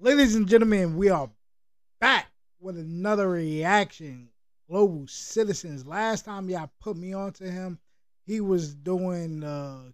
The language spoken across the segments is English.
Ladies and gentlemen, we are back with another reaction. Global Citizens. Last time y'all put me onto him, he was doing uh,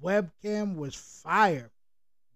webcam was fire.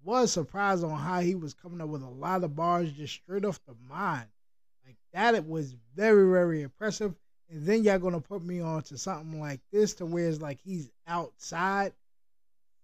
Was surprised on how he was coming up with a lot of bars just straight off the mind. Like that, it was very, very impressive. And then y'all gonna put me on to something like this to where it's like he's outside.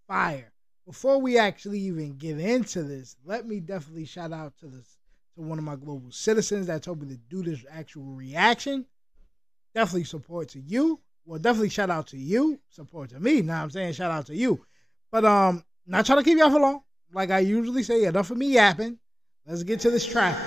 Fire. Before we actually even get into this, let me definitely shout out to this to one of my global citizens that told me to do this actual reaction. Definitely support to you. Well, definitely shout out to you. Support to me. Now I'm saying shout out to you. But um, not trying to keep y'all for long. Like I usually say, enough of me yapping. Let's get to this track.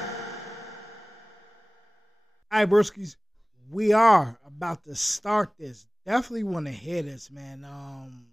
All right, broskies, we are about to start this. Definitely want to hear this, man. Um,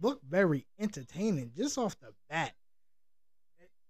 look very entertaining just off the bat.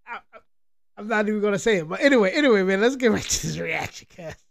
I, am not even gonna say it, but anyway, anyway, man, let's get right to this reaction, cast.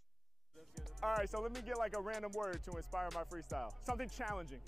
All right, so let me get like a random word to inspire my freestyle. Something challenging.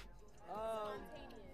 Um,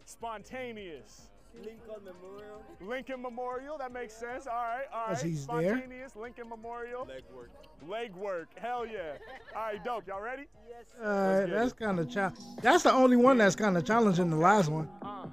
spontaneous. Lincoln Memorial. Lincoln Memorial, that makes sense. All right, all right. he's Spontaneous, there. Lincoln Memorial. Leg work. Leg work, hell yeah. All right, dope. Y'all ready? Yes. Uh, that's kind of challenge. That's the only one that's kind of challenging. The last one. Uh,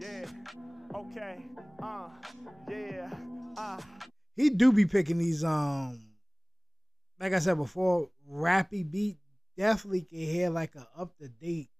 yeah. Okay. Uh, yeah. Uh. He do be picking these um, like I said before, rappy beat. Definitely can hear like a up to date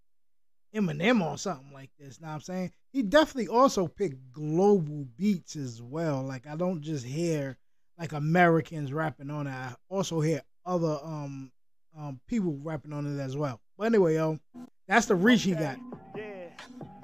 Eminem on something like this. Now I'm saying he definitely also picked global beats as well. Like I don't just hear like Americans rapping on it. I also hear other um um people rapping on it as well. But anyway, yo, that's the reach okay. he got. Yeah,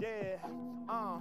yeah, uh,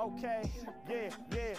okay, yeah, yeah,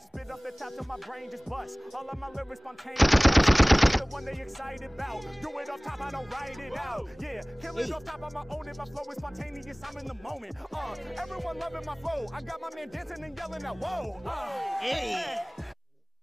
yeah. Spit off the top of my brain, just bust. All of my lyrics spontaneous. the one they excited about. Do it off top, I don't write it out. Yeah, kill it hey. off top, I'ma own it. My flow is spontaneous, I'm in the moment. Uh, everyone loving my flow. I got my man dancing and yelling out, whoa. Uh, hey.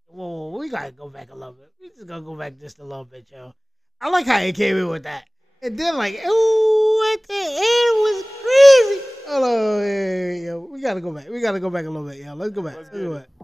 Whoa, whoa, we gotta go back a little bit. We just gonna go back just a little bit, yo. I like how he came in with that. And then like, ooh, at the end was crazy. Hold on, yeah, yeah, we gotta go back. We gotta go back a little bit, yo. Let's go back. Let's, Let's go back.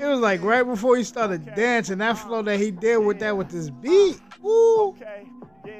It was like right before he started okay. dancing, that flow that he did with yeah. that with this beat. Ooh. Okay. Yeah.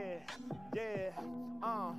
Yeah. Uh.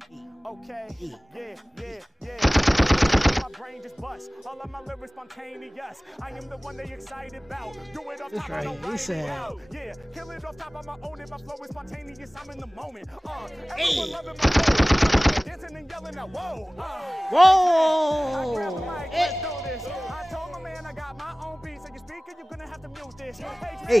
Okay. Yeah. Yeah. Yeah. My brain just bust. All of my lyrics spontaneous. I am the one they excited about. Do it off top, right. I don't out. Yeah, kill it off top, I'ma own it. My flow is spontaneous. I'm in the moment. Uh, everyone hey. loving my flow. Dancing and yelling out, whoa. Uh, whoa. I the mic, let's do this. I told my I got my own beat, so you speaker, you're gonna have to mute this. Hey, hey.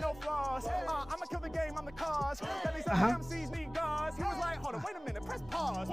no flaws. Uh, I'ma kill the game, I'm the cause. That means uh-huh. MCs need guards. He was like, hold on, wait a minute, press pause.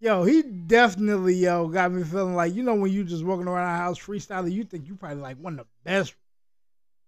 Yo, he definitely yo got me feeling like you know when you just walking around our house freestyling, you think you probably like one of the best,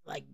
like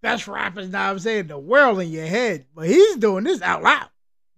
best rappers. Now I'm saying the world in your head, but he's doing this out loud.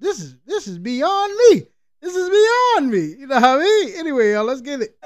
This is this is beyond me. This is beyond me. You know what I mean? Anyway, yo, let's get it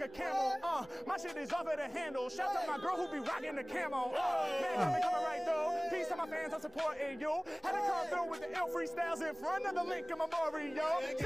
like a camel. Uh, my shit is off of the handle. Shout out my girl who be rocking the camo. Uh, man, coming, coming right though. Peace to my fans, I'm supporting you. Had to come through with the ill freestyles in front of the Lincoln Memorial. It's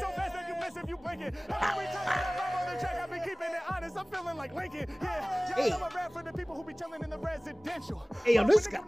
so fast that you miss if you blink it. Every time I on the track, I be keeping it honest. I'm feeling like Lincoln. Yeah, yeah. Hey. I'm a rap for the people who be chilling in the residential. Hey, yo, this guy.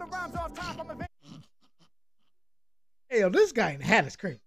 Hey, yo, this guy in the hat is crazy.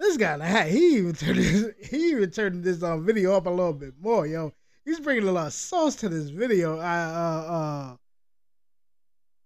This guy hat, he even turned this, he even turned this um, video up a little bit more, yo. He's bringing a lot of sauce to this video. I uh uh.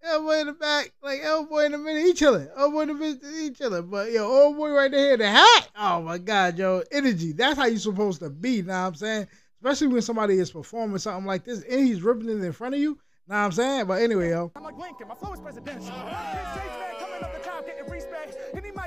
Elbow in the back, like elbow in the middle, he chilling. Elbow in the middle, he chilling. But yo, old boy right there in the hat. Oh my god, yo, energy. That's how you supposed to be. What I'm saying? Especially when somebody is performing something like this and he's ripping it in front of you. What I'm saying? But anyway, yo. I'm like Lincoln. My flow is presidential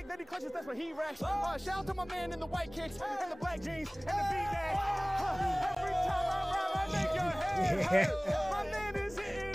that he clutches, that's what he racks. Uh, shout out to my man in the white kicks and the black jeans and the V-neck. Uh, every time I rhyme, I make your head hurt. My man is hitting,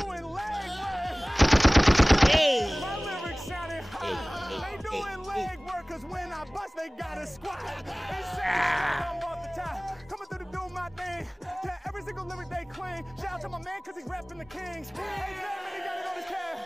doing leg work. Hey. My lyrics sounding hot. They doing leg work, cause when I bust, they gotta squat. They say I'm off the top, coming through to do my thing. Yeah, every single lyric they clean. Shout out to my man, cause he's rapping the kings. Hey, man, he gotta go this cat.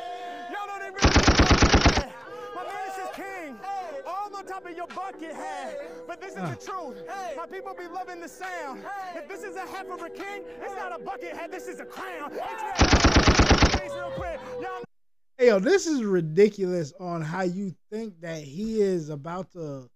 Y'all know they really my man is king. All the on top of your bucket hat. But this is Uh. the truth. My people be loving the sound. If this is a hat for a king, it's not a bucket hat, this is a crown. H-Mac, real quick. Y'all Hey, yo, this is ridiculous on how you think that he is about to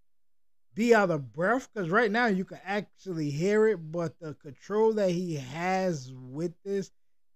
be out of breath. Because right now you can actually hear it, but the control that he has with this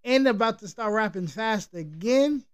and about to start rapping fast again.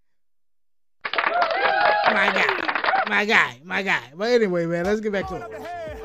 My guy, my guy, my guy. But anyway, man, let's get back to it. ahead.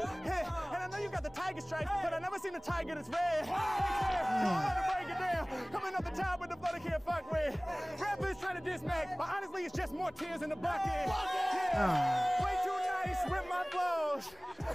And I know you got the tiger stripe, but I never seen a tiger that's red. Yeah, break it down. Coming up the top with the blood can't fuck with. Rappers trying to diss Mac, but honestly, it's just more tears in the bucket. Yeah. Ah. Way too nice with my blows.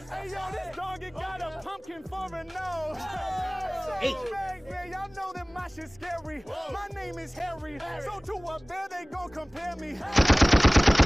Hey, yo, this dog, it got a pumpkin for a nose. Hey. Man, y'all know that my shit's scary. My name is Harry. So to a bear, they gon' compare me.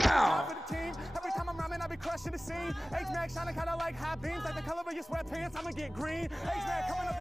Top of the team. Every time I'm rhyming, I be crushing the scene. H-Mac shining kinda like high beams, like the color of your sweatpants. I'ma get green. H-Mac coming up.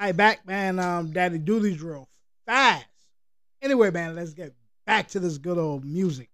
All right, back, man. Um, Daddy Dooley's real fast. Anyway, man, let's get back to this good old music.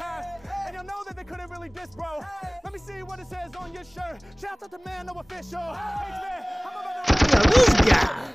And you'll know that they couldn't really diss, bro. Let me see what it says on your shirt. Shout out to man, no official. H-Man, I'm about to Yo, this guy.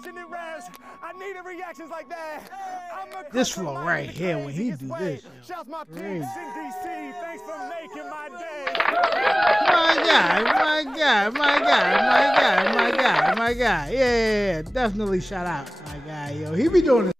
Passionate raps. I needed reactions like that. I'm a This flow right here when he do way. this. Shouts my Crazy. peeps in DC. Thanks for making my day. My guy, my guy, my guy, my guy, my guy, my guy. Yeah, yeah, yeah. Definitely shout out my guy, yo. He be doing this.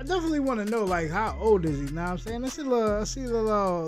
I definitely want to know, like, how old is he? Now I'm saying? I see the, I see the,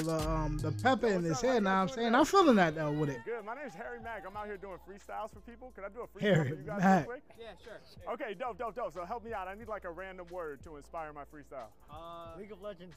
the, um, the pepper in his head. Now I'm saying? I'm feeling that though with it. Good. My name's Harry Mack. I'm out here doing freestyles for people. Can I do a freestyle Harry for you guys Mack. real quick? Yeah, sure. Okay, dope, dope, dope. So help me out. I need like a random word to inspire my freestyle. Uh, League of Legends.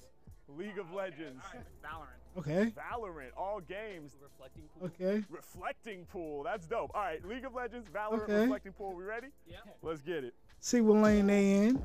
League of Legends. Valorant. Okay, Valorant. All games. Reflecting pool. okay. Reflecting pool. That's dope. All right, League of Legends, Valorant, Okay. Reflecting pool. We ready? Yeah. Let's get it. See what lane they in.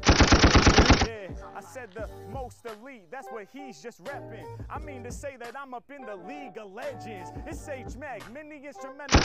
Yeah, I said the most elite. That's what he's just repping. I mean to say that I'm up in the League of Legends. It's H Mac, many instrumental.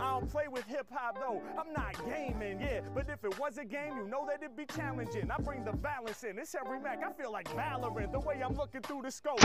I don't play with hip hop though. I'm not gaming, yeah. But if it was a game, you know that it'd be challenging. I bring the balance in. It's every Mac. I feel like Valorant. The way I'm looking through the scope.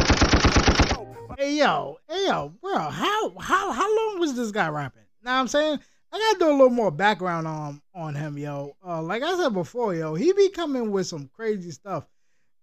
Hey yo, hey yo, bro, how how how long was this guy rapping? Now I'm saying? I gotta do a little more background on on him, yo. Uh, like I said before, yo, he be coming with some crazy stuff,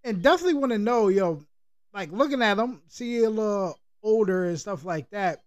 and definitely want to know, yo, like looking at him, see a little older and stuff like that.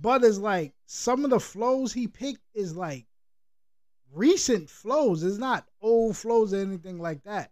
But it's like some of the flows he picked is like recent flows. It's not old flows or anything like that.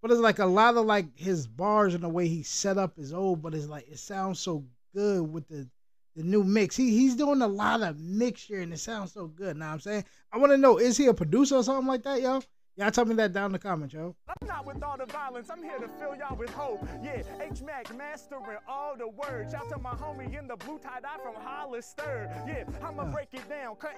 But it's like a lot of like his bars and the way he set up is old, but it's like it sounds so good with the the new mix. He he's doing a lot of mixture and it sounds so good. Now I'm saying I want to know is he a producer or something like that, yo? Y'all tell me that down in the comments, yo. I'm not with all the violence. I'm here to fill y'all with hope. Yeah, H Mac mastering all the words. Shout to my homie in the blue tie dye from Hollister. Yeah, I'ma break it down, cut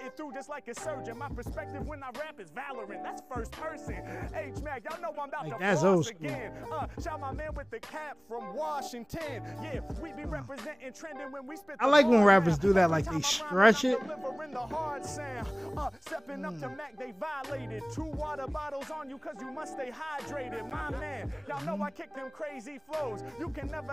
it through just like a surgeon. My perspective when I rap is Valorant. That's first person. H Mac, y'all know I'm about Like, to that's floss again. Uh, shout my man with the cap from Washington. Yeah, we be representing trending when we spit. I like when rappers do that, like, they stretch it. Delivering the hard sound. Uh, stepping up to Mac, they violated. Two water bottles on you, cause you must stay hydrated. My man, y'all know I kick them crazy flows. You can never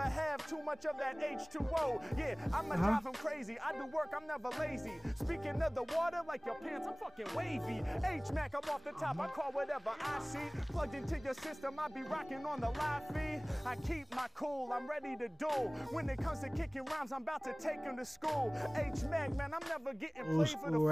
have too much of that H2O. Yeah, I'ma Uh-huh. drive them crazy. I do work, I'm never lazy. Speaking of the water, like your pants, I'm fucking wavy. H Mac, I'm off the top. I call whatever I see. Plugged into your system, I be rocking on the live feed. I keep my cool, I'm ready to do. When it comes to kicking rhymes, I'm about to take them to school. H Mac, man, I'm never getting played for the fool.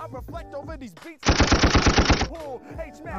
I reflect over these beats. Pool.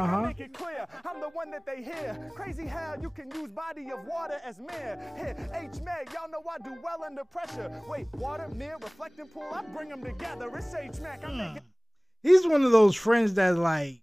Uh-huh. I make it clear. I'm the one that they hear. Crazy how you can use body of water as mirror. Here, H Mac, y'all know I do well under pressure. Wait, water, mirror, reflecting pool, I bring them together. It's H Mac, I make it. He's one of those friends that like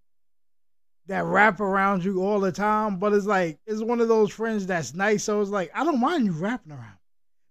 that rap around you all the time, but it's like it's one of those friends that's nice. So it's like I don't mind you rapping around.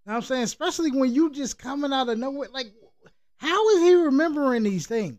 You Know what I'm saying? Especially when you just coming out of nowhere. Like, how is he remembering these things?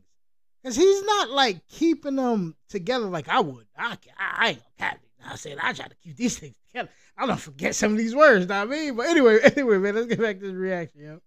Because he's not like keeping them together like I would. I, I, I ain't gonna it. I said I try to keep these things together. I don't forget some of these words. Know what I mean? But anyway, anyway, man, let's get back to the reaction, yo.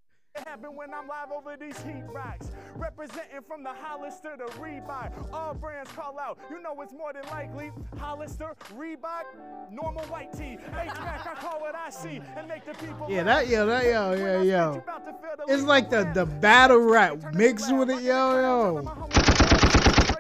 Happen when I'm live over these heat racks. Representing from the Hollister to Reebok. All brands call out. You know it's more than likely. Hollister, Reebok, normal white tee. H-Mac, I call what I see and make the people Yeah, that yo, that yo, yo, yo. about to feel the It's like the the battle rap mixed with it, yo, yo.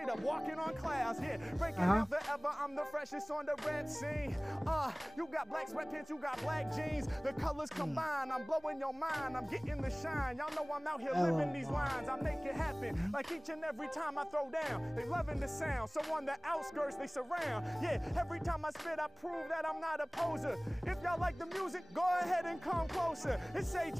Straight up walking on clouds, yeah. Breaking Uh-huh. out forever, I'm the freshest on the rap scene. Uh, you got black sweatpants, you got black jeans. The colors Hmm. combine, I'm blowing your mind, I'm getting the shine. Y'all know I'm out here Hello. living these lines. I make it happen, like each and every time I throw down. They loving the sound, so on the outskirts they surround. Yeah, every time I spit, I prove that I'm not a poser. If y'all like the music, go ahead and come closer. It's H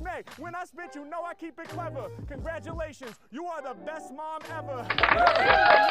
Mac. When I spit, you know I keep it clever. Congratulations, you are the best mom ever.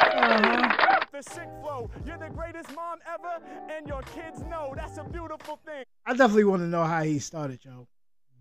Uh-huh. The sick flow, you're the greatest mom ever, and your kids know that's a beautiful thing. I definitely want to know how he started, yo.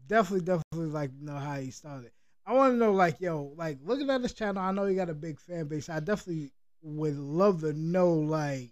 Definitely, definitely like know how he started. I want to know, like, yo, like looking at this channel, I know he got a big fan base. I definitely would love to know, like,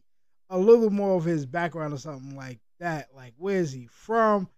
a little more of his background or something like that. Like, where's he from?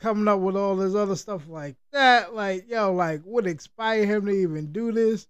Coming up with all this other stuff like that. Like, yo, like, what inspired him to even do this?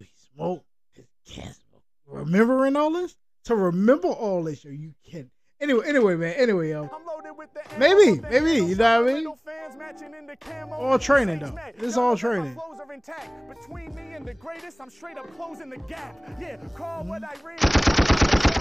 He smoke. his smoke. Remembering all this? To remember all this, yo, you can. Anyway, anyway, man. Anyway, yo. I'm loaded with the Maybe, maybe, you know what I mean? little fans matching in the camo. All training, though. Y'all all know that my training. flows are intact. Between me and the greatest, I'm straight up closing the gap. Yeah, call what I read.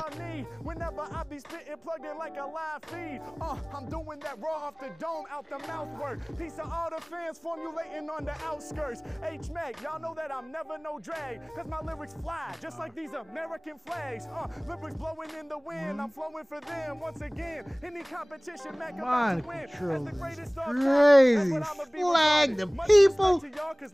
Y'all need. Whenever I be spitting, plugged in like a live feed. Uh, I'm doing that raw off the dome, out the mouth work. Piece of all the fans formulating on the outskirts. H Mac, y'all know that I'm never no drag. Cause my lyrics fly, just like these American flags. Uh, lyrics blowing in the wind, I'm flowing for them once again. Any competition, Mac about Mind to win. As the greatest time, crazy. Flag the people. to y'all, 'cause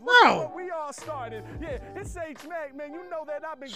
look Bro. what we all started. Yeah, it's H Mac, man. You know that I've been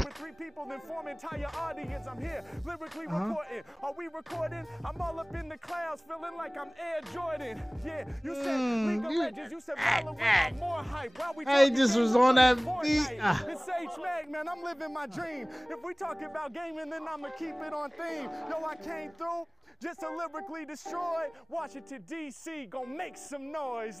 with three people, then form entire audience. I'm here, lyrically Uh-huh. reporting. Are we recording? I'm all up in the clouds, feeling like I'm Air Jordan. Yeah, you said Mm, League of you- Legends, you said Valorant, I'm more hype. While we Hey, talking just was on that beat. Fortnite. Ah. It's H Mac, man. I'm living my dream. If we talking about gaming, then I'ma keep it on theme. Yo, I came through. Just to lyrically destroy Washington, D.C. Gonna make some noise.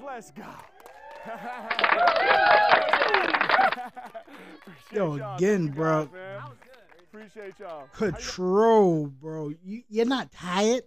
Let's go. Appreciate Yo, again, bro. guys. Appreciate y'all. Control, bro. You, you're not tired.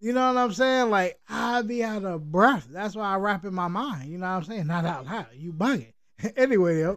You know what I'm saying? Like, I be out of breath. That's why I rap in my mind. You know what I'm saying? Not out loud. You bugging. anyway, yo.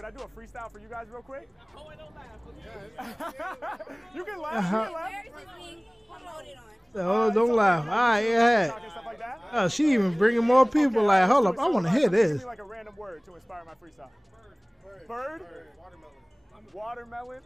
Doing today. Could I do a freestyle for you guys real quick? you can laugh. Uh-huh. You can laugh. Theirs is being promoted on. Oh, don't laugh. All right, yeah. Like that. Oh, she even bringing more people. Okay, Like, hold up. I want to uh, hear this. Like a random word to inspire my freestyle. Bird. Watermelon.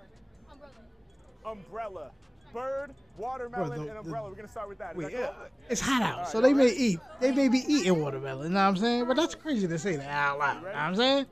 Umbrella. Bird, watermelon, Bro, the- and umbrella. We're gonna start with that. Is Wait, that yeah, cool? it's hot out, Alright, so they y'all may eat. They may be eating watermelon. You know what I'm saying? But that's crazy to say that out loud. You know what I'm saying?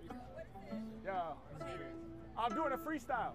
Yeah. I'm doing a freestyle.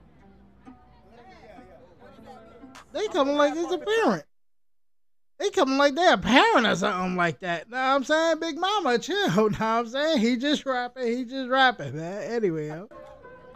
They coming like it's a parent. They coming like they're a parent or something like that. Know what I'm saying? Big mama, chill. Know what I'm saying? He just rapping. He just rapping, man. Anyway.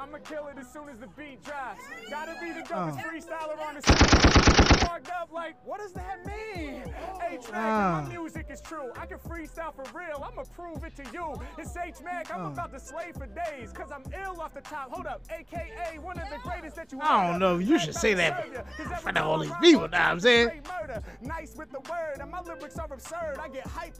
I'ma kill it as soon as the beat drops. Gotta be the Uh. dopest freestyler on the scene. Walked up like, what does that mean? H Mac, Uh. my music is true. I can freestyle for real. I'ma prove it to you. It's H Mac. I'm Uh. about to slay for days. Cause I'm ill off the top. Hold up, aka one of the greatest that you I don't know. You should say that serve ya. 'Cause in front of all these people, know what I'm saying? murder. Nice with the word, and my lyrics are absurd. I get hype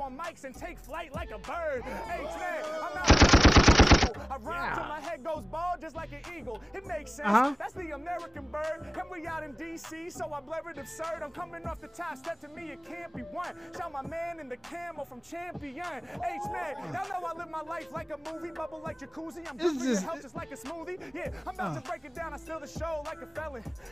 on mics and take flight like a bird. H Mac, I'm out. I rhyme till my head goes bald just like an eagle. It makes sense. Uh-huh. That's the American bird. And we out in DC, so I blur it absurd. I'm coming off the top step to me, it can't be one. Shout my man in the camo from Champion. H man, y'all know I live my life like a movie, bubble like jacuzzi. I'm good for your just- health just like a smoothie. Yeah, I'm about Uh. to break it down. I steal the show like a felon.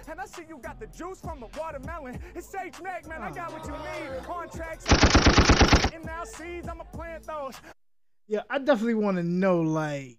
And I see you got the juice from a watermelon. It's H Mac, man. I got what you need. On tracks. And now seeds, I'ma plant those. Yeah, I definitely want to know, like,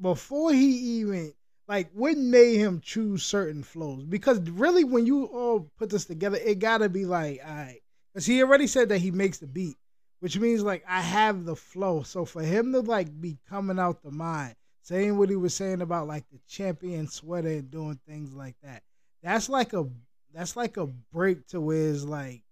before he even, like, what made him choose certain flows? Because really, when you all put this together, it gotta be like, right, because he already said that he makes the beat, which means like I have the flow. So for him to like be coming out the mind, saying what he was saying about like the champion sweater and doing things like that, that's like a that's like a break to where it's like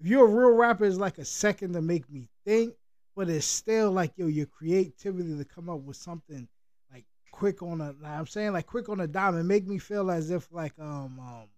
if you're a real rapper, it's like a second to make me think, but it's still like yo, your creativity to come up with something like quick on a. Like I'm saying like quick on a dime and make me feel as if like um um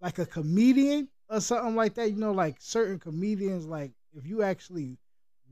like a comedian or something like that. You know, like certain comedians, like if you actually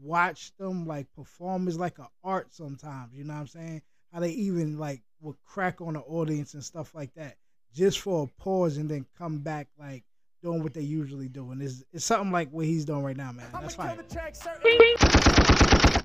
watch them like perform is like an art sometimes. You know what I'm saying? How they even like will crack on the audience and stuff like that, just for a pause and then come back like doing what they usually do. And it's, it's something like what he's doing right now, man. That's I'ma fine.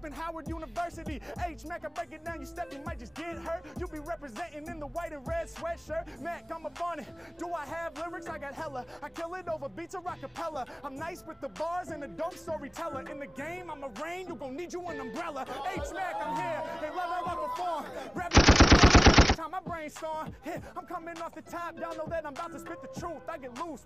In Howard University. H Mac, I break it down. You step, you might just get hurt. You be representing in the white and red sweatshirt. Mac, I'm up on. Do I have lyrics? I got hella. I kill it over beats or acapella. I'm nice with the bars and a dope storyteller. In the game, I'm a rain. You gon' need you an umbrella. H Mac, I'm here. They love how I perform. Time I brainstorm. Yeah, I'm coming off the top. Y'all know that I'm about to spit the truth. I get loose,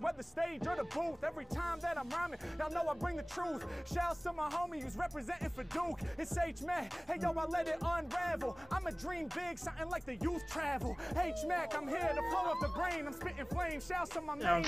whether stage or the booth. Every time that I'm rhyming, y'all know I bring the truth. Shouts to my homie who's representing for Duke. It's H Mac. Hey yo, I let it unravel. I'm a dream big, something like the youth travel. H Mac, I'm here to flow up the brain. I'm spitting flames. Shouts to my main.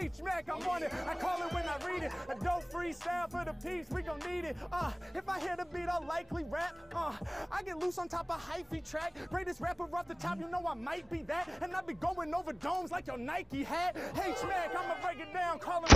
H Mac, I'm on it. I call it when I read it. A dope freestyle for the peeps. We gon' need it. Uh, if I hear the beat, I'll likely rap. Uh, I get loose on top of hyphy track. Greatest rapper off the top, you know I might be that. And I be going over domes like your Nike hat. H Mac, I'ma break it down, call it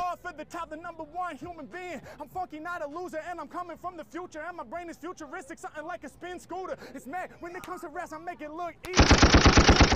Off at the top, the number one human being. I'm funky, not a loser, and I'm coming from the future. And my brain is futuristic, something like a spin scooter. It's Mac. When it comes to rap, I make it look easy.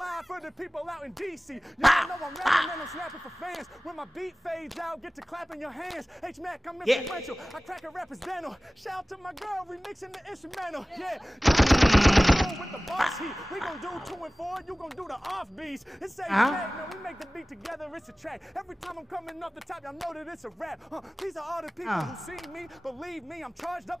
Live for the people out in DC. Y'all know I'm rapping and I'm snapping for fans. When my beat fades out, get to clapping your hands. H Mac, I'm Yeah. influential. I crack a rapper's dental. Shout out to my girl remixing the instrumental. Yeah. Y'all with the boss heat. We gon' do two and four, you gon' do the off beats. It's H Uh-huh. Man. We make the beat together, it's a track. Every time I'm coming off the top, y'all know that it's a rap. Uh, these are all the people Uh. who see me. Believe me, I'm charged up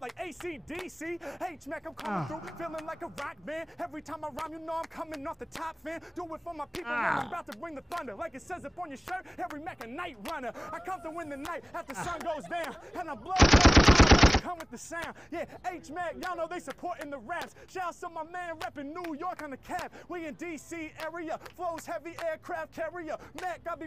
like ACDC. H Mac, I'm coming Uh. through, feeling like a rock band. Every time I rhyme, you know I'm coming off the top fan. Do it for my people. Ah. I'm about to bring the thunder. Like it says up on your shirt, every Mac a night runner. I come to win the night after sun goes down. And I blow up, come with the sound. Yeah, H Mac, y'all know they supporting the raps. Shouts to my man repping New York on the cap. We in DC area, flows heavy aircraft carrier. Mac, I be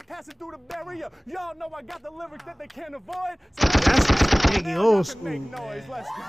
passing through the barrier. Y'all know I got the lyrics that they can't avoid. So That's Biggie old school, noise. Let's go.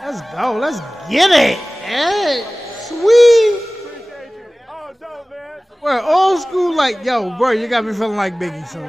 Let's go. Let's get it. Hey, sweet. Appreciate. Oh, dope, man. Well, old school, like, yo, bro, you got me feeling like Biggie. So.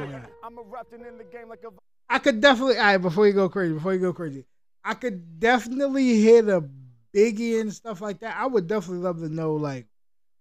I'm erupting in the game like a I could definitely, all right, before you go crazy, before you go crazy, I could definitely hit a Biggie and stuff like that. I would definitely love to know, like,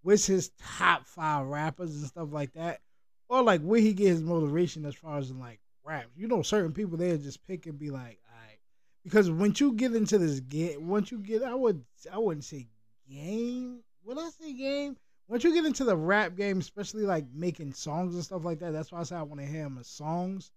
what's his top five rappers and stuff like that. Or, like, where he get his motivation as far as, in, like, rap. You know, certain people, they just pick and be like, all right. Because once you get into this game, once you get, I would, I wouldn't say game. Would I say game? Once you get into the rap game, especially like making songs and stuff like that, that's why I say I want to hear him as songs.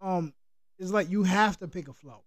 Um, it's like you have to pick a flow,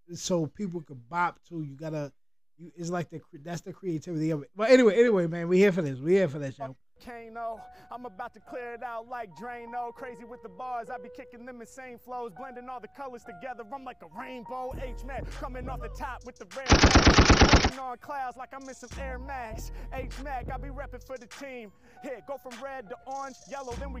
so people could bop to. You gotta, you. It's like the that's the creativity of it. But anyway, anyway, man, we here for this. We here for this, yo. Kano. I'm about to clear it out like Drano. Crazy with the bars, I be kicking them insane flows, blending all the colors together. I'm like a rainbow. H Mac coming off the top with the red. Walking on clouds like I'm in some Air Max. H Mac, I be repping for the team. Here, go from red to orange, yellow, then we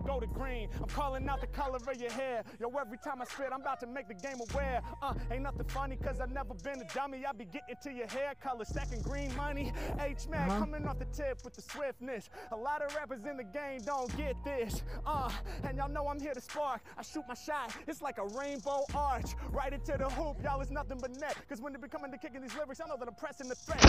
go to green. I'm calling out the color of your hair. Yo, every time I spit, I'm about to make the game aware. Uh, ain't nothing funny, cause I've never been a dummy. I be getting to your hair color, stacking green money. H Mac Uh-huh. coming off the tip with the swiftness. A lot of rappers in the game don't get this. Uh, and y'all know I'm here to spark. I shoot my shot, it's like a rainbow arch. Right into the hoop, y'all is nothing but net. Cause when it be coming to kicking these lyrics, I know that I'm pressing the threat.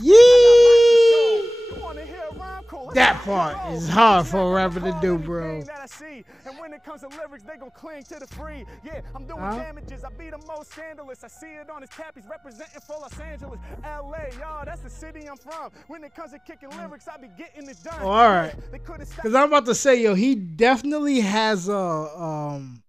Yeah. You wanna hear a rhyme? Cool. Let's That part is hard for a H-Mac, rapper to do, bro. anything That I see. And when it comes to lyrics, they gon' cling to the free. Yeah, I'm doing Huh? damages. I be the most scandalous. I see it on his cap. He's representing for Los Angeles, LA, y'all. That's the city I'm from. When it comes to kicking lyrics, I be getting it done. All right. Yeah, they couldn't stop Cause I'm about to say, yo, he definitely has a um.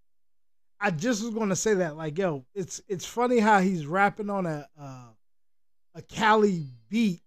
I just was gonna say that, like, yo, it's it's funny how he's rapping on a uh, Cali beat,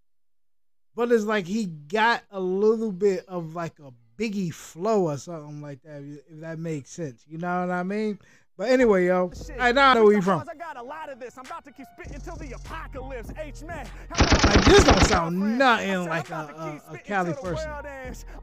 but it's like he got a little bit of like a Biggie flow or something like that, if that makes sense. You know what I mean? But anyway, yo, Shit. I now I know where you from. I got a lot of this. I'm about to keep spitting till the apocalypse. H man. Like, this don't sound nothing like a- a- a Cali person.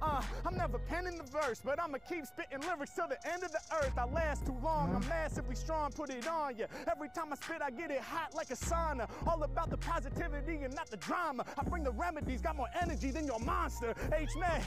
Uh, I'm never penning the verse, but I'ma keep spitting lyrics till the end of the earth. I last too long. I'm massively strong. Put it on you. Every time I spit, I get it hot like a sauna. All about the positivity and not the drama. I bring the remedies. Got more energy than your monster. H man.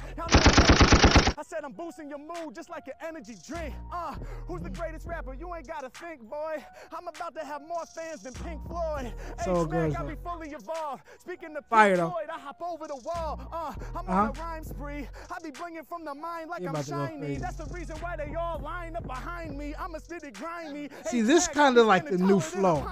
I said I'm boosting your mood just like an energy drink. Uh, who's the greatest rapper? You ain't gotta think, boy. I'm about to have more fans than Pink Floyd. So H man got me fully evolved. Speaking of Fire, Pink though. Floyd, I hop over the wall. Uh, I'm Uh-huh. on a rhyme spree. I be bringing from the mind like I'm about to go shiny. That's the reason why they all line up behind me. I'ma spit it grimy. See, this kinda like the new a flow.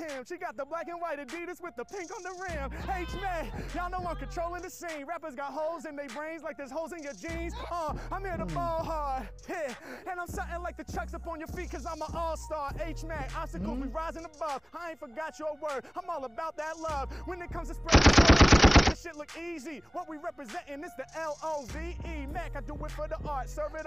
Yeah. She got the black and white Adidas with the pink on the rim. H man, y'all know I'm controlling the scene. Rappers got holes in their brains like there's holes in your jeans. Uh, I'm here to ball hard, yeah. And I'm something like the chucks up on your feet cause I'm an all-star. H man, obstacles we Hmm. rising above. I ain't forgot your word. I'm all about that love. When it comes to spreading this shit look easy. What we representing is the L-O-V-E. Mac, I do it for the art. Serve it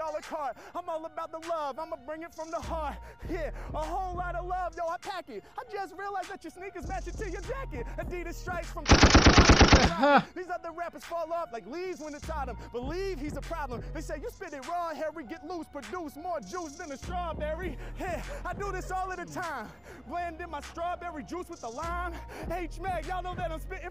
all a cart. I'm all about the love. I'ma bring it from the heart. Yeah, a whole lot of love, yo. I pack it. I just realized that your sneakers match it to your jacket. Adidas stripes from. These other rappers fall off like leaves when it's autumn. Believe he's a problem. They say you spit it raw, Harry. Get loose, produce more juice than a strawberry. Yeah, I do this all of the time. Blend in my strawberry juice with the lime. H Mac, y'all know that I'm spitting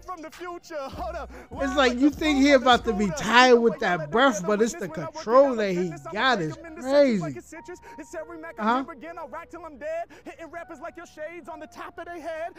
from the future. Hold up. It's like you think he about to be tired with that breath, but it's the this when I work it control that he got is 'em into sections like crazy. it's citrus. It's every Mac Uh-huh. Again. I'll rack till I'm dead. Hitting rappers like your shades on the top of their head.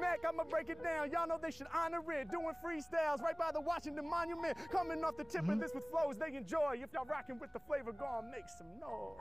Mac, I'ma break it down. Y'all know they should honor it. Doing freestyles right by the Washington Monument. Coming off the tip Mm-hmm. of this with flows they enjoy. If y'all rocking with the flavor, go on, make some noise.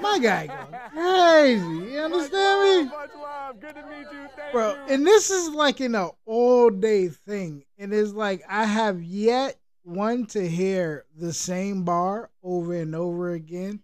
My guy crazy. You understand me? Much love. Good to meet you. Thank bro. you. And this is like in an all day thing, and it's like I have yet one to hear the same bar over and over again.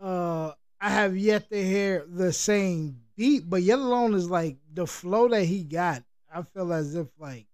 Uh, I have yet to hear the same beat, but yet alone is like the flow that he got. I feel as if like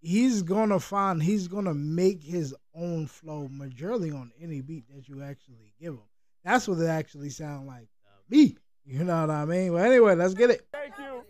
he's gonna find he's gonna make his own flow majorly on any beat that you actually give him. That's what it actually sound like to me. You know what I mean? Well, anyway, let's get it. Thank you.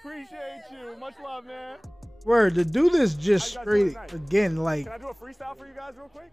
Appreciate you. Much love, man. Word to do this just How you guys doing straight again, like Can I do a freestyle for you guys real quick?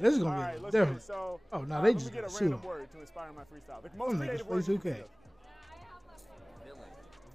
this is gonna right, be get different. So, Oh, no, uh, they just get a random word to inspire my freestyle. The most creative word 2K. can of.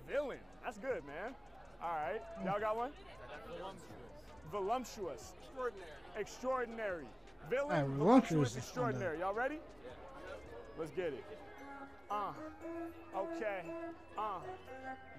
Villain. That's good, man. All right, y'all got one? Voluptuous. Extraordinary. Extraordinary. Villain. Alright, voluptuous, voluptuous extraordinary. Y'all ready? Let's get it. Uh. Okay. Uh.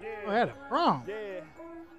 Yeah. Oh, I had a prom. Yeah.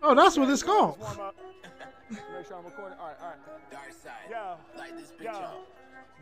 Oh, that's what Okay, it's let's called. warm up. Make sure I'm recording. All right, all right. Dark side. Yo, Light this bitch yo, up.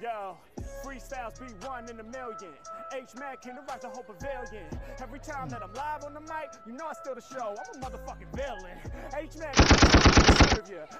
yo. Freestyles be one in a million. H Mac can the rise to hope pavilion. Every time that I'm live on the mic, you know I steal the show. I'm a motherfucking villain. H Mac.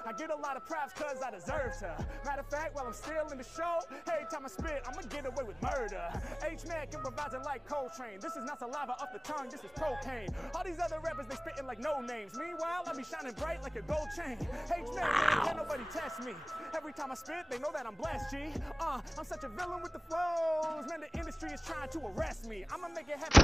I get a lot of props cause I deserve to. Matter of fact, while I'm still in the show, every time I spit, I'ma get away with murder. H Mac improvising like Coltrane. This is not saliva off the tongue, this is propane. All these other rappers, they spitting like no names. Meanwhile, I be shining bright like a gold chain. H Mac, can't nobody test me. Every time I spit, they know that I'm blessed, G. Uh, I'm such a villain with the flows. Man, the industry is trying to arrest me. I'ma make it happen.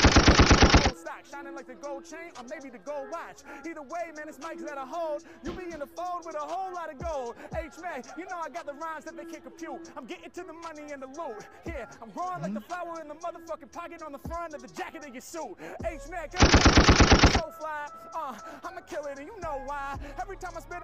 Gold stock, shining like the gold chain, or maybe the gold watch. Either way, man, it's mics that I hold. You be in the fold with a whole lot of gold. H Mac, you know I got the rhymes that they can't compute. I'm getting to the money and the loot. Yeah, I'm growing like the flower in the motherfucking pocket on the front of the jacket of your suit. H Mac, so fly. Uh, I'ma kill it, and you know why. Every time I spit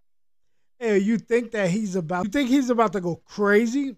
Hey, you think that he's about you think he's about to go crazy,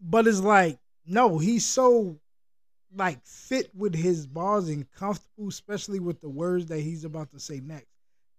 but it's like no, he's so like fit with his bars and comfortable, especially with the words that he's about to say next.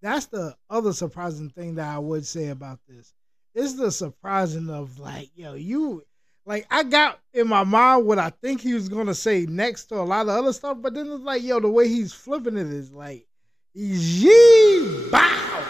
That's the other surprising thing that I would say about this. It's the surprising of like, yo, you like I got in my mind what I think he was gonna say next to a lot of other stuff, but then it's like, yo, the way he's flipping it is like, yee bow.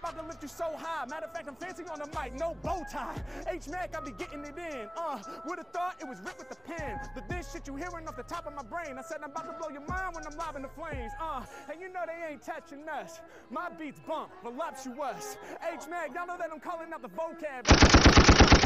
About to lift you so high. Matter of fact, I'm fancy on the mic, no bow tie. H Mac, I be getting it in. Uh, would have thought it was ripped with the pen. The this shit you hearing off the top of my brain. I said I'm about to blow your mind when I'm in the flames. Uh, and you know they ain't touching us. My beats bump, voluptuous. H Mac, y'all know that I'm calling out the vocab.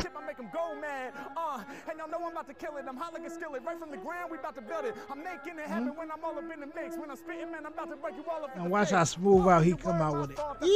Tip, I make them go mad. Uh, and y'all know I'm about to kill it. I'm hot like a skillet. Right from the ground, we about to build it. I'm making it happen when I'm all up in the mix. When I'm spitting, man, I'm about to break you all up. in Now the watch how smooth out he come out with it. fault, I forgot.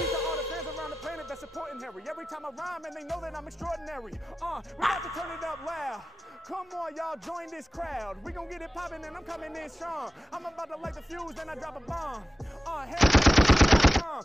Peace to all the fans around the planet that's supporting Harry. Every time I rhyme, and they know that I'm extraordinary. Uh, we about to turn it up loud. Come on, y'all, join this crowd. We gon' get it poppin', and I'm coming in strong. I'm about to light the fuse, then I drop a bomb. Uh, Harry,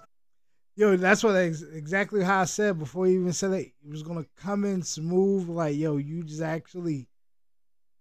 Yo, that's what ex- exactly how I said before you even said it. It was gonna come in smooth, like yo, you just actually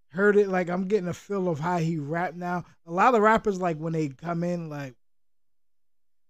heard it. Like I'm getting a feel of how he rap now. A lot of rappers like when they come in, like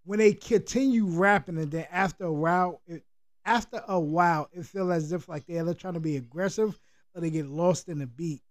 when they continue rapping, and then after a while, it, after a while, it feels as if like they're trying to be aggressive, but they get lost in the beat.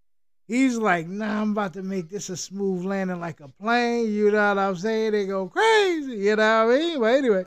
He's like, nah, I'm about to make this a smooth landing like a plane. You know what I'm saying? They go crazy. You know what I mean? But anyway.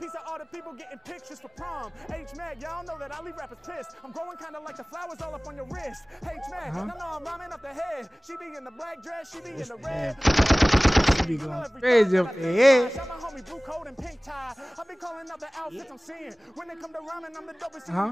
Peace to all the people getting pictures for prom. H Mac, y'all know that I leave rappers pissed. I'm growing kinda like the flowers all up on your wrist. H Mac, Uh-huh. y'all know I'm rhyming up the head. She be in the black dress, she be in the red. She be going crazy up there. Yeah. Homie blue coat and pink tie. I be calling out the outfits I'm seeing. When they come to rhyming, I'm the dopest Uh-huh.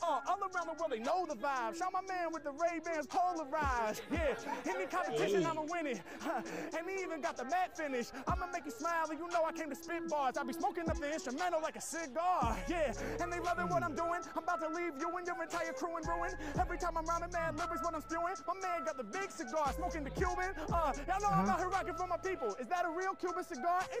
Uh, all around the world, they know the vibe. Shout my man with the Ray Bans polarized. Yeah, any competition, I'ma win it. Huh. And he even got the mat finish. I'ma make you smile, and you know I came to spit bars. I be smoking up the instrumental like a cigar. Yeah, and they loving what I'm doing. I'm about to leave you and your entire crew in ruin. Every time I'm rhyming, mad lyrics, what I'm spewing. My man got the big cigar, smoking the Cuban. Uh, y'all know I'm out here rocking for my people. Is that a real Cuban cigar? Is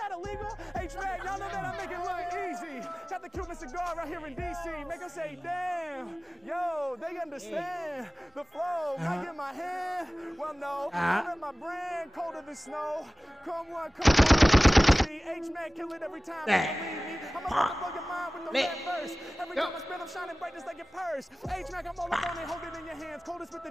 that illegal? H-Mac, y'all know that I make it look easy. Got the Cuban cigar right here in DC. Make them say, damn, yo, they understand the flow. Mic get my hand. Well, no, Uh-huh. I'm my brand colder than snow. Come on, come on. H-Mac kill it every time. when you leave me. I'm about to blow your mind with the red verse. Every time I spit, I'm shining bright just like your purse. H-Mac, I'm all up on it, hold it in your hands. Coldest with the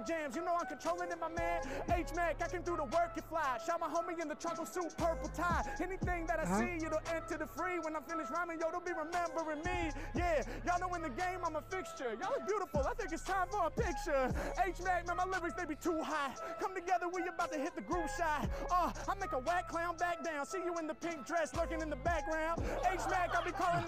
jams. You know I'm controlling it, my man. H-Mac, I can do the work, you fly. Shot my homie in the truncle suit, purple tie. Anything that I Uh-huh. see, it'll enter the free. When I finish rhyming, yo, they'll be remembering me. Yeah, y'all know in the game, I'm a fixture. Y'all look beautiful. I think it's time for a picture. H-Mac, man, my lyrics, they be too high. Come together, we about to hit the groove shot. Uh, I make a whack clown back down. See you in the pink dress lurking in the background. H-Mac, I be calling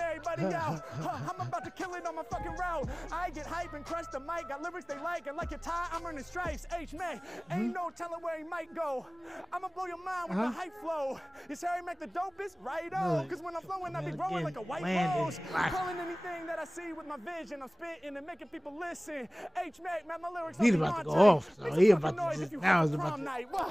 everybody out. Huh, I'm about to kill it on my fucking route. I get hype and crush the mic. Got lyrics they like, and like your tie, I'm earning stripes. H-Mac, ain't no telling where he might go. I'ma blow your mind with the Uh-huh. hype flow. Is Harry Mac the dopest? Right No, on. Cause when I'm flowing, I be man, growing like a white landed. rose. Right. Calling anything that I see with my vision. I'm spitting and making people listen. H-Mac, man, my lyrics He are about to go Beyonce. off, so Make he about to just- now have it's a about to- night. What?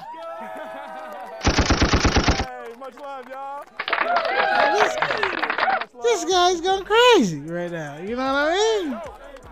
hey, much love, y'all. This, this guy's going crazy right now. You know what I mean? Yo,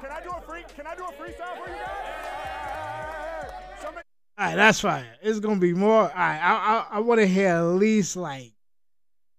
can I do a free? Can I do a freestyle for you guys? Somebody, All right, that's fine. It's gonna be more. All right, I I, I want to hear at least like,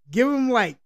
give him like,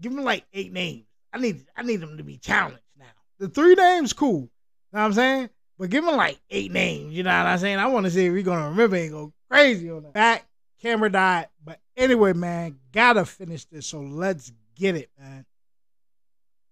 give him like eight names. I need I need them to be challenged now. The three names cool. You know what I'm saying? But give him like eight names. You know what I'm saying? I want to see if he's gonna remember and go crazy on that. Back camera died, but anyway, man, gotta finish this. So let's get it, man.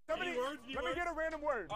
somebody, let me get a random word.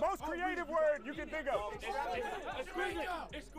Most creative word you can think of.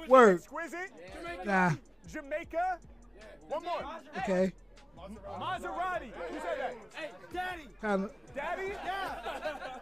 Word. Exquisite. Nah. Jamaica. One more. Okay. Maserati. Who said that? Hey, Daddy. Kind of. Daddy? Yeah.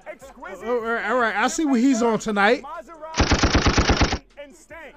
Exquisite. Oh, all right, all right. I see what he's on tonight. Maserati and stank.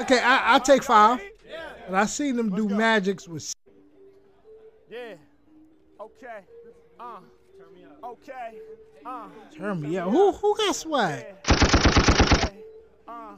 Okay, I I take five. Ready? But I seen them do go. magics with Yeah. Okay. Uh. Okay. Uh. Turn me up. Who who got swag? Yeah. Okay. Uh.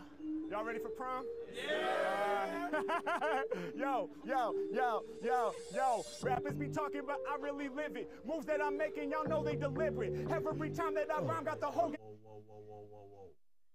Y'all ready for prom? Yeah. yo, yo, yo, yo, yo. Rappers be talking, but I really live it. Moves that I'm making, y'all know they deliberate. Every time that I rhyme, got the whole. Whoa, whoa, whoa, whoa, whoa, whoa.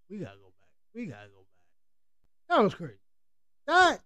We gotta go back. We gotta go back. That was crazy. That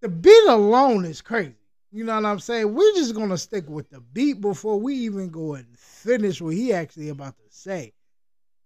the beat alone is crazy. You know what I'm saying? We're just gonna stick with the beat before we even go and finish what he actually about to say.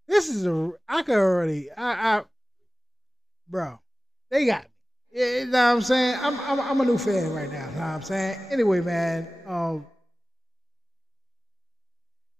This is a I could already I I bro, they got me. Yeah, you know what I'm saying? I'm, I'm I'm a new fan right now. You know what I'm saying? Anyway, man, um,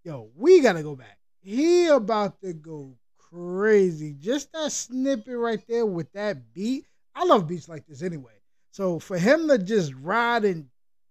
yo, we gotta go back. He about to go crazy. Just that snippet right there with that beat. I love beats like this anyway. So for him to just ride and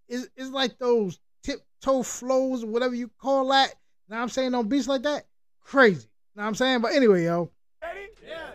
it's, it's like those tiptoe flows, whatever you call that. Now I'm saying on beats like that, crazy. Now I'm saying? But anyway, yo, Ready? Yeah.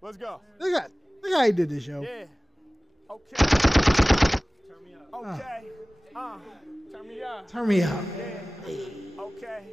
Let's go. look at look how he did this, yo. Yeah. Okay. Okay. Uh, turn me up. Turn me up. Yeah. Okay.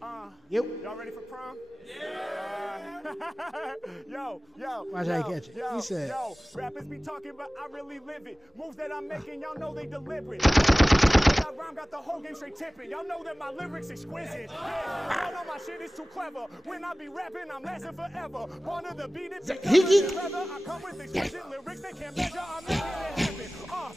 Uh, Yep. y'all ready for prom? Yeah. yo, yo. Watch yo, how he catch it. Yo, He said- yo, rappers be talking, but I really live it. Moves that I'm making, y'all know they deliberate. That rhyme got the whole game straight tipping. Y'all know that my lyrics exquisite. Yeah, y'all know my shit is too clever. When I be rapping, I'm lasting forever. Born of the beat, it he- he- I come with exquisite lyrics they can't measure. I'm making it happen. Uh,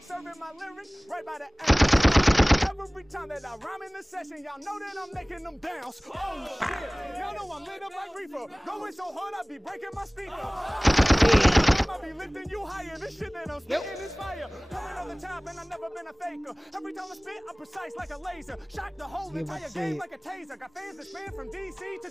serving my lyrics right by the end. Every time that I rhyme in the session, y'all know that I'm making them bounce. Oh shit, y'all know I'm lit up like reefer. Going so hard, I be breaking my speaker. I be lifting you higher. This shit that I'm spitting is fire. Coming on the top, and I've never been a faker. Every time I spit, I'm precise like a laser. Shock the whole entire game like a taser. Got fans that span from DC to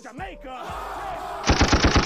Jamaica.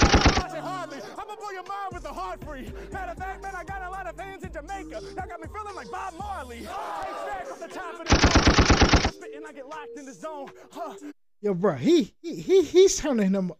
Watch it hardly. I'ma blow your mind with a heart free. Matter of fact, man, I got a lot of fans in Jamaica. Y'all got me feeling like Bob Marley. Back off the top of the. Spitting, I get locked in the zone. Huh. Yo, bro, he he he he's turning him,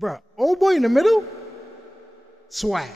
bro. Old boy in the middle, swag.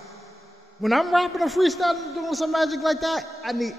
When I'm rapping a freestyle and doing some magic like that, I need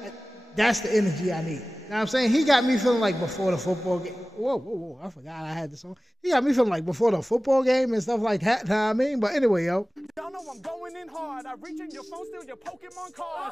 that's the energy I need. Now I'm saying he got me feeling like before the football game. Whoa, whoa, whoa! I forgot I had this on. He got me feeling like before the football game and stuff like that. Know what I mean? But anyway, yo, Y'all know I'm going in hard. I reach in your phone, steal your Pokemon card.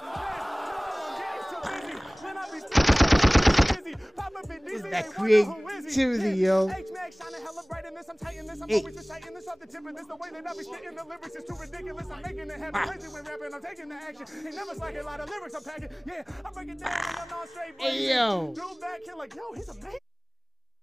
Yeah, y'all know I'm getting too busy. When I be busy, pop up in DC, that they wonder who is he. creativity, yo. H-Mack shining hella bright in this. I'm tight in this. I'm Hey. always reciting this off the tip of this. The way that I be spitting the lyrics is too ridiculous. I'm making it happen. Ah. Crazy when rapping. I'm taking the action. Ain't never slacking. A lot of lyrics I'm packing. Yeah, I break it down and I'm non straight. Hey, yo. Dude back here like, yo, he's amazing.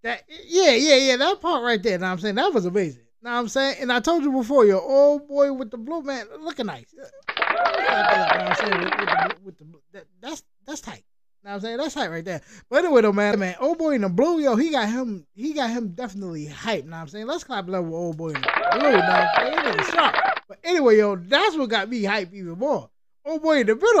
that yeah, yeah, yeah, that part right there. Know what I'm saying that was amazing. Know what I'm saying? And I told you before, your old boy with the blue man looking nice. Know what I'm saying? With, with the, with the, that, that's that's tight. Know what I'm saying? That's tight right there. But anyway though, man, man, old boy in the blue, yo, he got him he got him definitely hyped. Know what I'm saying? Let's clap with old boy in the blue. Know what I'm saying? But anyway, yo, that's what got me hyped even more. Old boy in the middle,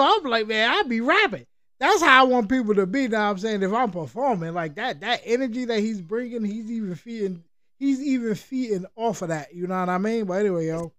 I'm like, man, I be rapping. That's how I want people to be. Now I'm saying if I'm performing like that, that energy that he's bringing, he's even feeding, he's even feeding off of that. You know what I mean? But anyway, yo,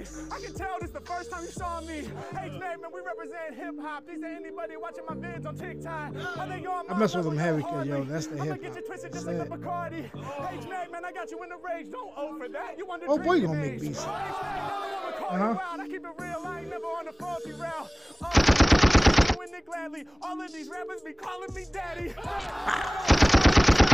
with the raw free. I can tell this the first time you saw me. Hey, man, man, we represent hip hop. These ain't anybody watching my vids on TikTok. I think you're I mess with them heavy yo, that's the I'ma get you twisted just like a Bacardi. Hey, man, man, I got you in the rage. Don't owe for that. You under Oh, boy, you gonna make beats. Hey, man, y'all know I'ma call Uh-huh. I keep it real. I ain't never on the faulty route. Uh, doing it gladly. All of these rappers be calling me daddy.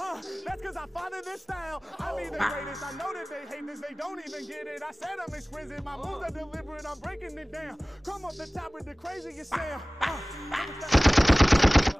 Uh, that's cause I follow this style. I be the greatest. I know that they hate this. They don't even get it. I said I'm exquisite. My moves are deliberate. I'm breaking it down. Come off the top with the craziest sound. Uh,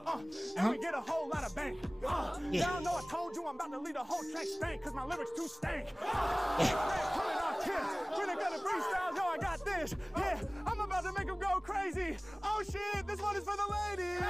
uh, and we get a whole lot of bang. Uh, Y'all know I told you I'm about to lead a whole track stank cause my lyrics too stank. Uh, kiss. When I got a freestyle, yo, I got this. Yeah, I'm about to make them go crazy. Oh shit, this one is for the ladies.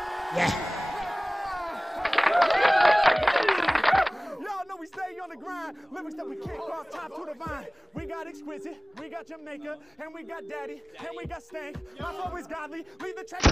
Y'all know we stay on the grind. Lyrics that we kick off top to the vine. We got exquisite, we got Jamaica, and we got daddy, and we got stank. My flow is godly. Leave the track.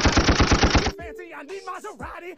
Fancy, I need Maserati.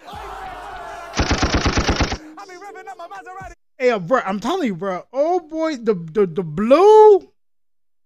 I be revving up my Maserati. hey, bro, I'm telling you, bro, Oh boy, the the the blue.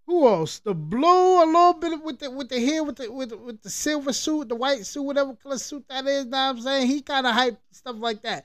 Who else? The blue, a little bit with the with the hair, with the with the, with the silver suit, the white suit, whatever color suit that is. What I'm saying he kind of hype stuff like that.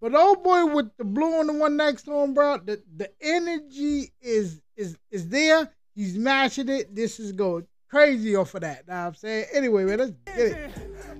But old boy with the blue on the one next to him, bro, the the energy is is is there. He's matching it. This is going crazy off of that. Know I'm saying? Anyway, man, let's get it.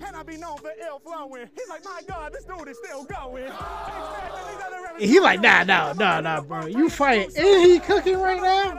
And I be known for ill flowing. He's like, my God, this dude is still going. He like, nah, nah, nah, nah, bro. You fighting and he cooking right now?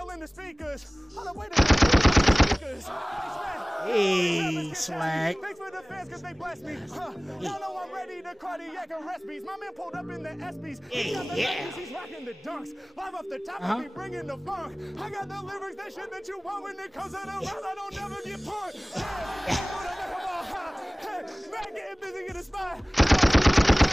Battle in the speakers. Hold up, wait a minute. Speakers. Hey, swag. Thanks for the fans, cause they bless me. Huh. Y'all know I'm ready to cardiac arrest beats. My man pulled up in the SBs. He got the Yeah. he's rocking the dunks. Live off the top, Uh-huh. I be bringing the funk. I got the lyrics, that shit that you want when it comes to the rap. I don't never get punked. Hey, I'm gonna make 'em all hot. Hey, man, getting busy in the spot.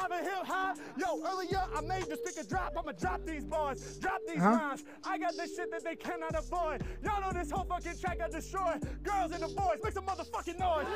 Live and hip hop. Yo, earlier I made this pick a drop. I'ma drop these bars, drop these Uh-huh. rhymes. I got this shit that they cannot avoid. Y'all know this whole fucking track got destroyed. Girls and the boys, make some motherfucking noise.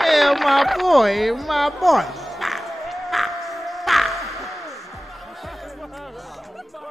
Yeah, my boy, my boy.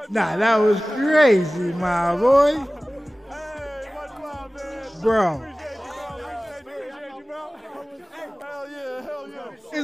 Nah, that was crazy, my boy. Hey, much love, man. Bro, Appreciate bro.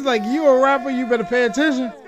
It's like you a rapper, you better pay attention. Let's.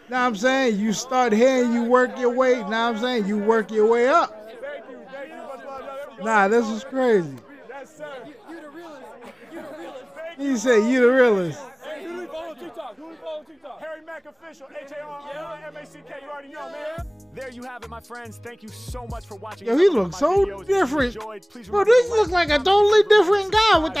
Know what I'm saying? You start here and you work your way. Know what I'm saying? You work your way up. Thank you, thank you. Much love. There we go. Nah, this is crazy. Yes, sir. You, the realest. You the realest. He said you the realest. Hey, who do we follow on TikTok? Who do we follow on TikTok? Harry Mack official, H A R M A C K. You already know, man. There you have it, my friends. Thank you so much for watching. Yo, he looks so different. Bro, this looks like a totally different guy with the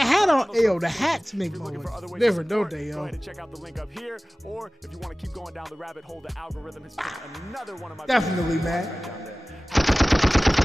hat on. Yo, the hats make voice different, don't they, Go yo? ahead and check out the link up here, or if you want to keep going down the rabbit hole, the algorithm has another one of my Definitely, man. down there.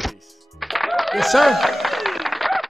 Peace. Yes, sir.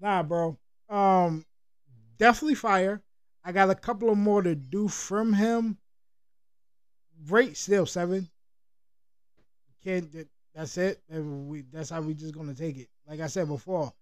Nah, bro. Um, definitely fire. I got a couple of more to do from him. Rate still seven. Can't. That's it. We. That's how we just gonna take it. Like I said before,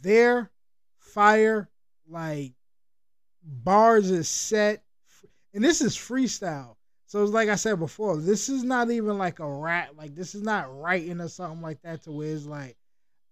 their fire like bars is set, and this is freestyle. So it's like I said before, this is not even like a rap. Like this is not writing or something like that to where it's like,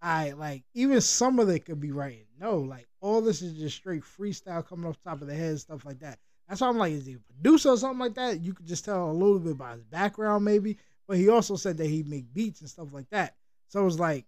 I like even some of it could be writing. No, like all this is just straight freestyle coming off the top of the head, stuff like that. That's why I'm like, is he a producer or something like that? You could just tell a little bit about his background, maybe. But he also said that he make beats and stuff like that. So it was like,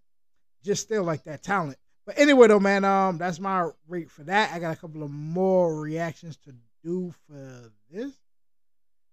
just still like that talent. But anyway, though, man, um, that's my rate for that. I got a couple of more reactions to do for this.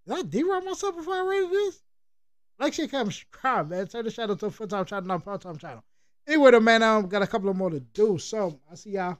Did I derail myself before I rated this? Like, shit, come subscribe, man. Turn the channel to a full time channel, not part time channel. Anyway, though, man, I um, got a couple of more to do. So I'll see y'all